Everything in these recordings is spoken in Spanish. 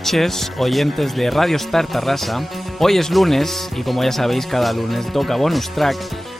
noches, oyentes de Radio Star Tarrasa. Hoy es lunes y como ya sabéis, cada lunes toca bonus track.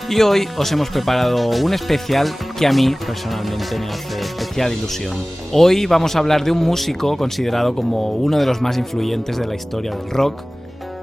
Y hoy os hemos preparado un especial que a mí personalmente me hace especial ilusión. Hoy vamos a hablar de un músico considerado como uno de los más influyentes de la historia del rock.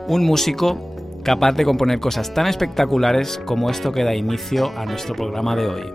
Un músico capaz de componer cosas tan espectaculares como esto que da inicio a nuestro programa de hoy.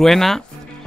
Suena,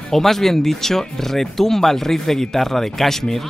o más bien dicho, retumba el riff de guitarra de Kashmir,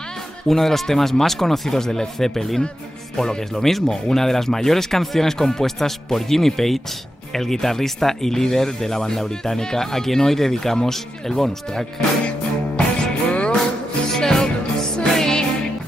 uno de los temas más conocidos de Led Zeppelin, o lo que es lo mismo, una de las mayores canciones compuestas por Jimmy Page, el guitarrista y líder de la banda británica, a quien hoy dedicamos el bonus track.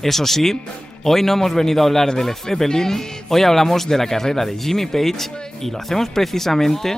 Eso sí, hoy no hemos venido a hablar de Led Zeppelin, hoy hablamos de la carrera de Jimmy Page y lo hacemos precisamente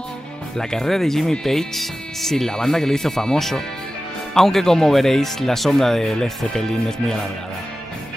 la carrera de Jimmy Page sin la banda que lo hizo famoso, aunque como veréis la sombra de Led Zeppelin es muy alargada.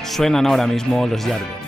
Suenan ahora mismo los Yardbirds.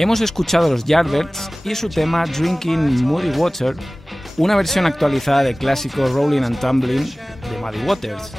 Hemos escuchado los Yardbirds y su tema Drinking Muddy Water, una versión actualizada del clásico Rolling and Tumbling de Muddy Waters.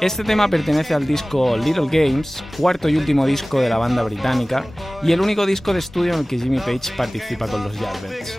Este tema pertenece al disco Little Games, cuarto y último disco de la banda británica, y el único disco de estudio en el que Jimmy Page participa con los Yardbirds.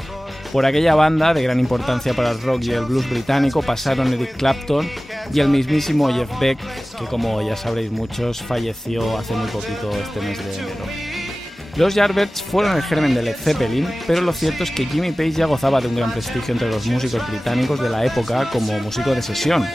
Por aquella banda, de gran importancia para el rock y el blues británico, pasaron Eric Clapton y el mismísimo Jeff Beck, que como ya sabréis muchos, falleció hace muy poquito este mes de enero. Los Yardbirds fueron el germen de Led Zeppelin, pero lo cierto es que Jimmy Page ya gozaba de un gran prestigio entre los músicos británicos de la época como músico de sesión.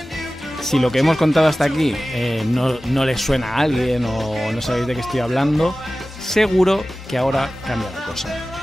Si lo que hemos contado hasta aquí eh, no, no les suena a alguien o no sabéis de qué estoy hablando, seguro que ahora cambia la cosa.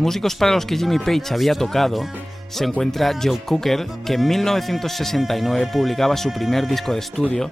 Músicos para los que Jimmy Page había tocado se encuentra Joe Cooker, que en 1969 publicaba su primer disco de estudio,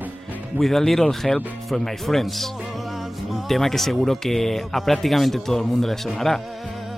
With a Little Help from My Friends, un tema que seguro que a prácticamente todo el mundo le sonará.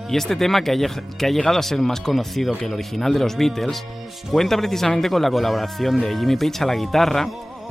Y este tema, que ha, llegado a ser más conocido que el original de los Beatles, cuenta precisamente con la colaboración de Jimmy Page a la guitarra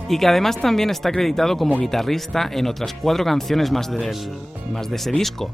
y que además también está acreditado como guitarrista en otras cuatro canciones más de ese disco,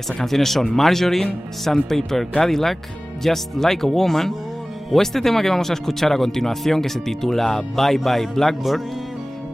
estas canciones son Marjorie, Sandpaper Cadillac, Just Like a Woman o este tema que vamos a escuchar a continuación que se titula Bye Bye Blackbird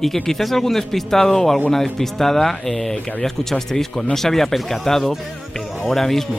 y que quizás algún despistado o alguna despistada eh, que había escuchado este disco no se había percatado, pero ahora mismo,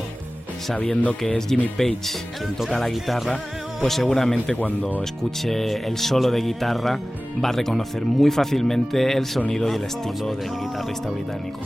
sabiendo que es Jimmy Page quien toca la guitarra, pues seguramente cuando escuche el solo de guitarra va a reconocer muy fácilmente el sonido y el estilo del guitarrista británico.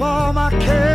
All my came.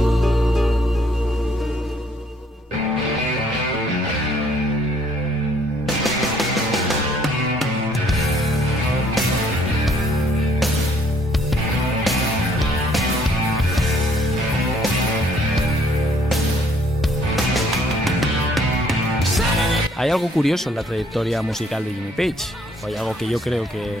Curioso en la trayectoria musical de Jimmy Page, hay algo que yo creo que,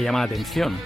llama la atención.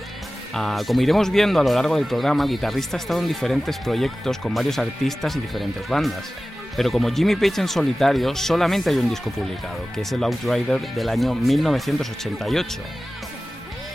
Ah, como iremos viendo a lo largo del programa, el guitarrista ha estado en diferentes proyectos con varios artistas y diferentes bandas. Pero como Jimmy Page en solitario, solamente hay un disco publicado, que es el Outrider del año 1988.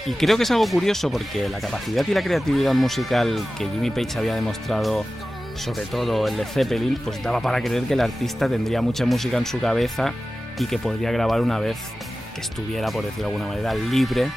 Y creo que es algo curioso porque la capacidad y la creatividad musical que Jimmy Page había demostrado, sobre todo en Led Zeppelin, pues daba para creer que el artista tendría mucha música en su cabeza y que podría grabar una vez que estuviera, por decirlo de alguna manera, libre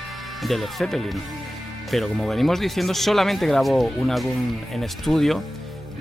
de Led Zeppelin. Pero como venimos diciendo, solamente grabó un álbum en estudio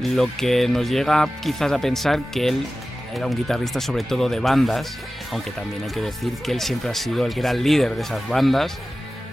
lo que nos llega quizás a pensar que él era un guitarrista sobre todo de bandas, aunque también hay que decir que él siempre ha sido el gran líder de esas bandas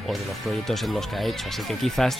o de los proyectos en los que ha hecho, así que quizás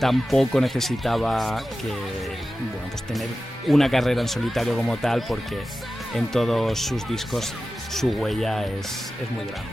tampoco necesitaba que bueno, pues tener una carrera en solitario como tal porque en todos sus discos su huella es, es muy grande.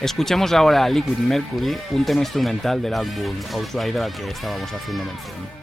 Escuchamos ahora Liquid Mercury, un tema instrumental del álbum Outrider al que estábamos haciendo mención.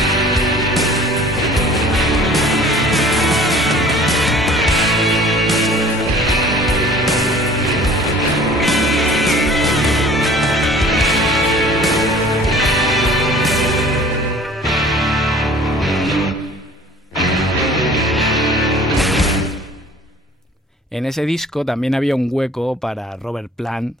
En ese disco también había un hueco para Robert Plant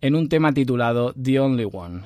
en un tema titulado The Only One.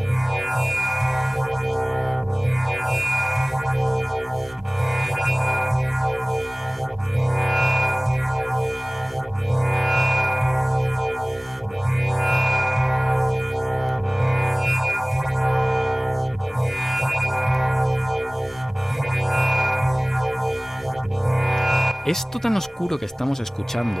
Esto tan oscuro que estamos escuchando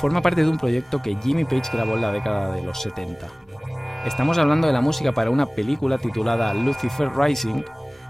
forma parte de un proyecto que Jimmy Page grabó en la década de los 70. Estamos hablando de la música para una película titulada Lucifer Rising,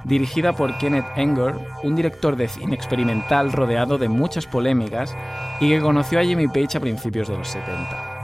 dirigida por Kenneth Enger, un director de cine experimental rodeado de muchas polémicas y que conoció a Jimmy Page a principios de los 70.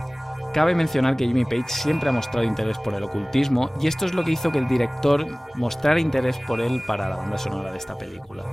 Cabe mencionar que Jimmy Page siempre ha mostrado interés por el ocultismo y esto es lo que hizo que el director mostrara interés por él para la banda sonora de esta película.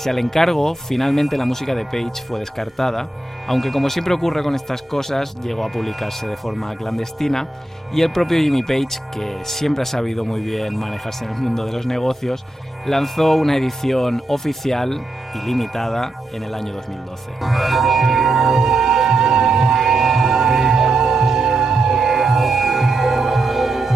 Pese al encargo, finalmente la música de Page fue descartada, aunque como siempre ocurre con estas cosas, llegó a publicarse de forma clandestina y el propio Jimmy Page, que siempre ha sabido muy bien manejarse en el mundo de los negocios, lanzó una edición oficial y limitada en el año 2012.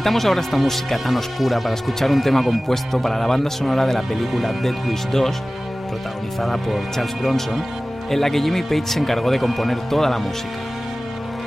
Quitamos ahora esta música tan oscura para escuchar un tema compuesto para la banda sonora de la película Dead Wish 2, protagonizada por Charles Bronson, en la que Jimmy Page se encargó de componer toda la música.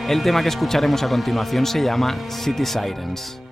El tema que escucharemos a continuación se llama City Sirens.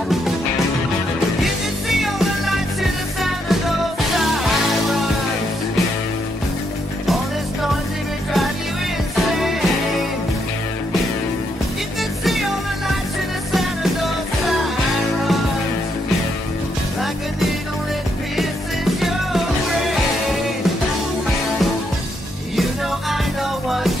one.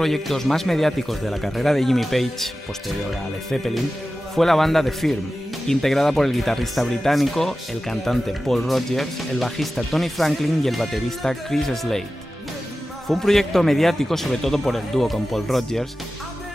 Proyectos más mediáticos de la carrera de Jimmy Page, posterior a Led Zeppelin, fue la banda The Firm, integrada por el guitarrista británico, el cantante Paul Rogers, el bajista Tony Franklin y el baterista Chris Slade. Fue un proyecto mediático sobre todo por el dúo con Paul Rogers,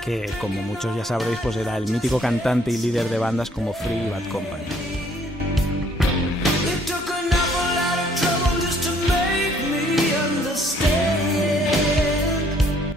que como muchos ya sabréis pues era el mítico cantante y líder de bandas como Free y Bad Company.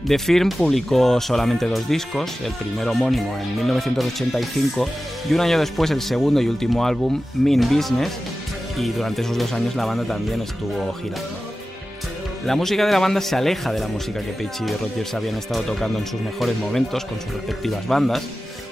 The Firm publicó solamente dos discos, el primero homónimo en 1985 y un año después el segundo y último álbum, Mean Business, y durante esos dos años la banda también estuvo girando. La música de la banda se aleja de la música que Page y Rodgers habían estado tocando en sus mejores momentos con sus respectivas bandas,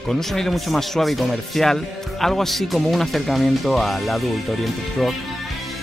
con un sonido mucho más suave y comercial, algo así como un acercamiento al adult oriented rock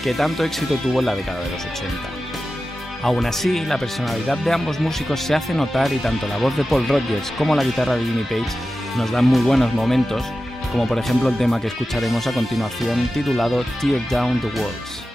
que tanto éxito tuvo en la década de los 80. Aún así, la personalidad de ambos músicos se hace notar y tanto la voz de Paul Rodgers como la guitarra de Jimmy Page nos dan muy buenos momentos, como por ejemplo el tema que escucharemos a continuación titulado Tear Down the Walls.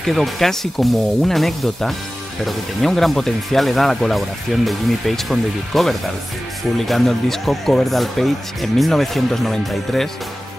Quedó casi como una anécdota, pero que tenía un gran potencial era la colaboración de Jimmy Page con David Coverdale, publicando el disco Coverdale Page en 1993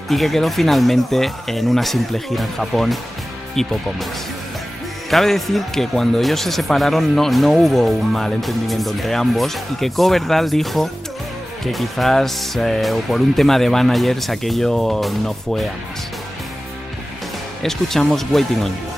y que quedó finalmente en una simple gira en Japón y poco más. Cabe decir que cuando ellos se separaron no, no hubo un mal entendimiento entre ambos y que Coverdale dijo que quizás eh, o por un tema de managers aquello no fue a más. Escuchamos Waiting on You.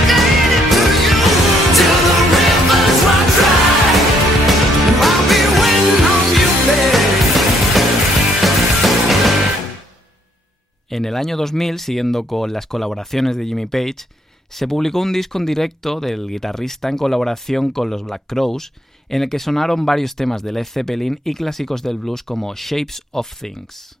El año 2000, siguiendo con las colaboraciones de Jimmy Page, se publicó un disco en directo del guitarrista en colaboración con los Black Crows, en el que sonaron varios temas de Led Zeppelin y clásicos del blues como Shapes of Things.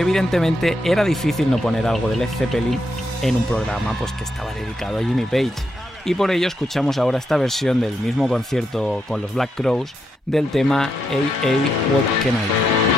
Evidentemente era difícil no poner algo de Led Zeppelin en un programa pues, que estaba dedicado a Jimmy Page. Y por ello escuchamos ahora esta versión del mismo concierto con los Black Crows del tema AA What Can I Do.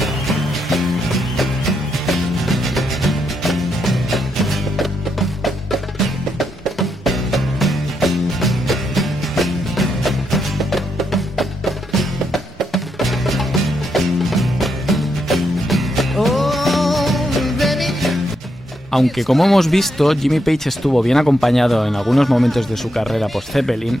Aunque como hemos visto, Jimmy Page estuvo bien acompañado en algunos momentos de su carrera post-Zeppelin,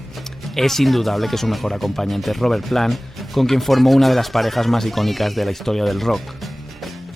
es indudable que su mejor acompañante es Robert Plant, con quien formó una de las parejas más icónicas de la historia del rock.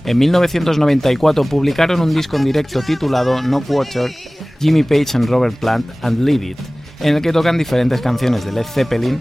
En 1994 publicaron un disco en directo titulado No Water, Jimmy Page and Robert Plant and Lead It, en el que tocan diferentes canciones de Led Zeppelin,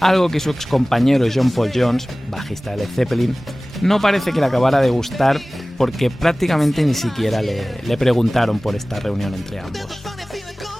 algo que su ex compañero John Paul Jones, bajista de Led Zeppelin, no parece que le acabara de gustar porque prácticamente ni siquiera le, preguntaron por esta reunión entre ambos.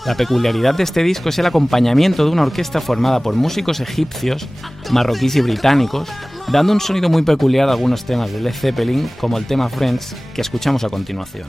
La peculiaridad de este disco es el acompañamiento de una orquesta formada por músicos egipcios, marroquíes y británicos, dando un sonido muy peculiar a algunos temas de Led Zeppelin, como el tema Friends, que escuchamos a continuación.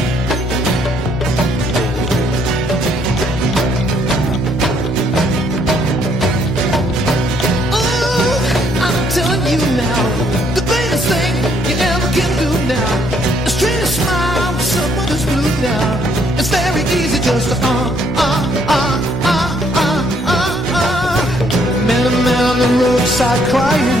start crying.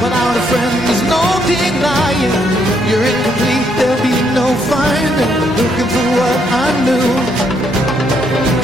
But out friend, friends, no denying. You're incomplete, there'll be no finding. Looking for what I knew.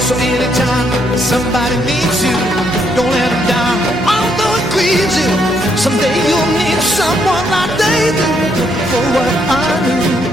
So anytime somebody needs you, don't let them down. Although it grieves you, someday you'll need someone like David for what I knew.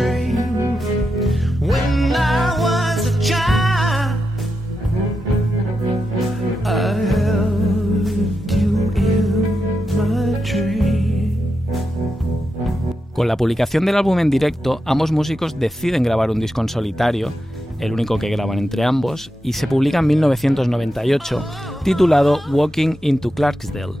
Con la publicación del álbum en directo, ambos músicos deciden grabar un disco en solitario, el único que graban entre ambos, y se publica en 1998, titulado Walking into Clarksdale.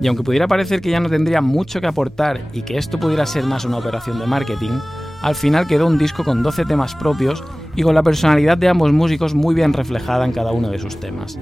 Y aunque pudiera parecer que ya no tendría mucho que aportar y que esto pudiera ser más una operación de marketing, al final quedó un disco con 12 temas propios y con la personalidad de ambos músicos muy bien reflejada en cada uno de sus temas.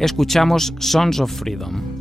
Escuchamos Sons of Freedom.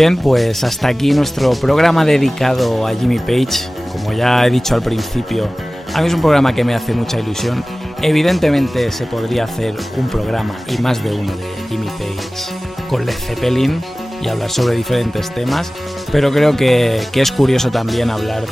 Bien, pues hasta aquí nuestro programa dedicado a Jimmy Page. Como ya he dicho al principio, a mí es un programa que me hace mucha ilusión. Evidentemente se podría hacer un programa y más de uno de Jimmy Page con Led Zeppelin y hablar sobre diferentes temas, pero creo que, es curioso también hablar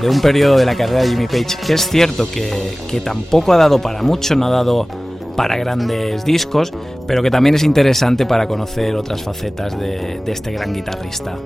de, un periodo de la carrera de Jimmy Page que es cierto que, tampoco ha dado para mucho, no ha dado para grandes discos, pero que también es interesante para conocer otras facetas de, este gran guitarrista.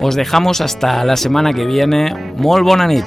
Os dejamos hasta la semana que viene. Mol Bonanit.